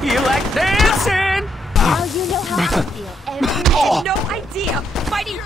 feel like dancing. Now you know how I feel. Every Oh. No idea! Fighting!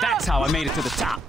That's how I made it to the top.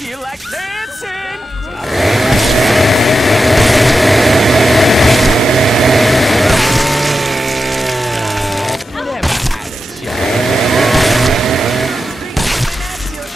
Feel like dancing.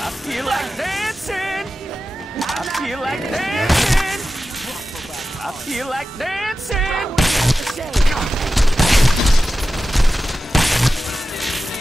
I feel like dancing. I feel like dancing. I feel like dancing.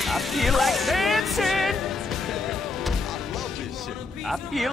I feel like dancing. I feel.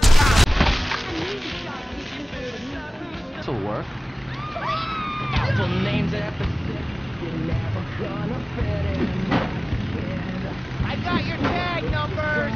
This'll work. Full names and I got your tag numbers.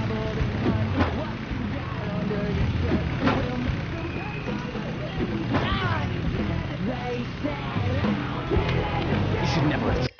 You should never.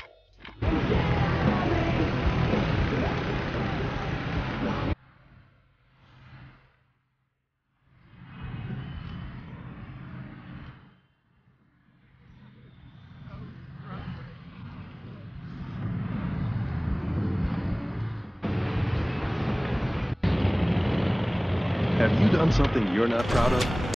Have you done something you're not proud of?